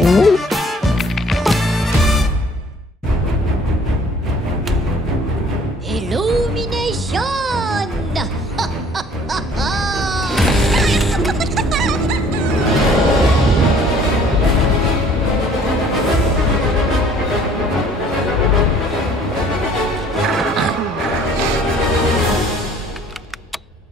Uh.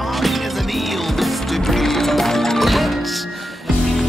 You're as an eel, Mr. Grinch.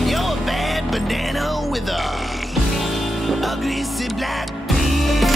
You're a bad banana with a, a greasy black peel.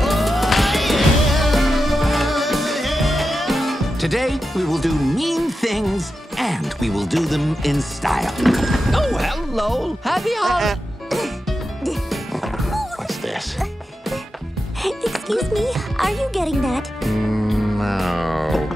Oh, yeah. Today, we will do mean things, and we will do them in style. Oh, hello. Happy uh, uh. hour. What's this? Excuse me, are you getting that? Mm, no.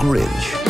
Grinch.